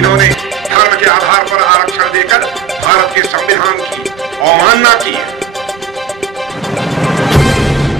इन्होंने धर्म के आधार पर आरक्षण देकर भारत के संविधान की अवमानना की है।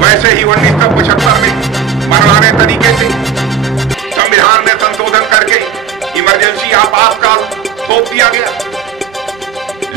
वैसे ही उन्नीस सौ पचहत्तर में मनमाने तरीके से संविधान में संशोधन करके इमरजेंसी आपातकाल थोप दिया गया।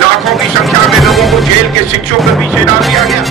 लाखों की संख्या में लोगों को जेल के शिक्षों के पीछे डाल दिया गया।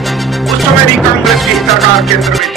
उस समय भी कांग्रेस की सरकार केंद्र में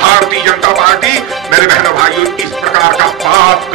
भारतीय जनता पार्टी, मेरे बहनों भाइयों, इस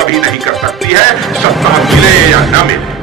कभी नहीं कर सकती है, सत्ता मिले या न मिले।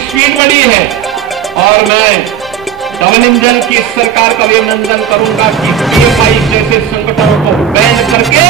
स्पीड बढ़ी है, और मैं डबल इंजन की सरकार का भी अभिनंदन करूँगा कि पीएफआई जैसे संगठनों को बैन करके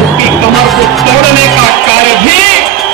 उसकी कमर को तोड़ने का कार्य भी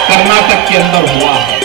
कर्नाटक के अंदर हुआ है।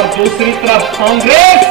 और दूसरी तरफ़ कांग्रेस,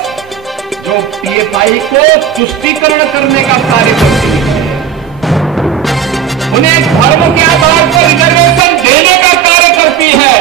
जो पीएफआई को तुष्टीकरण करने का कार्य करती है। उन्हें धर्म के आधार पर रिजर्वेशन देने का कार्य करती है।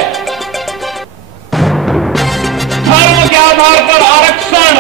धर्म के आधार पर आरक्षण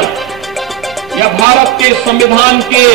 यह भारत के संविधान के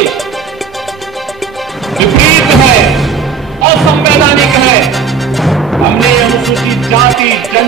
विपरीत है।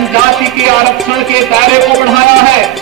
जनजाति के आरक्षण के दायरे को बढ़ाया है।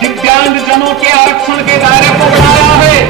दिव्यांग जनों के आरक्षण के दायरे को बढ़ाया है।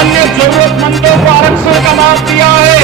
अन्य जरूरतमंदों को आरक्षण का लाभ दिया है।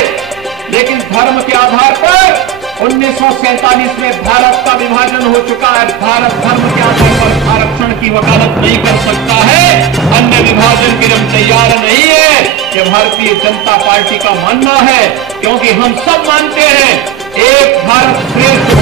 लेकिन धर्म के आधार पर उन्नीस सौ सैंतालीस में भारत का विभाजन हो चुका है। भारत धर्म के आधार पर आरक्षण की वकालत नहीं कर सकता है। अन्य विभाजन के हम तैयार नहीं है। ये भारतीय जनता पार्टी का मानना है, क्योंकि हम सब मानते हैं, एक भारत श्रेष्ठ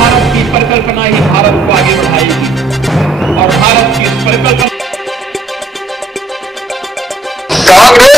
परिकल्पना ही भारत को आगे बढ़ाएगी। और भारत की इस परिकल्पना कांग्रेस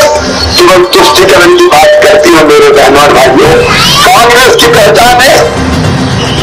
तुष्टिकरण की बात करती है मेरे बहनों और भाइयों। कांग्रेस की पहचान है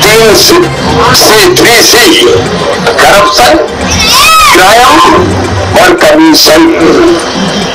तीन C three, C corruption, crime और कमीशन।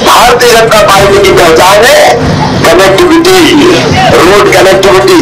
भारतीय जनता पार्टी की पहचान है connectivity road connectivity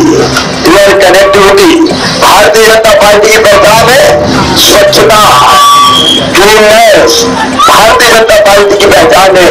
air connectivity Bharatiya Janata Party की पहचान है स्वच्छता क्लीननेस भारतीय जनता पार्टी की पहचान है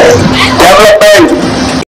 डेवलपमेंट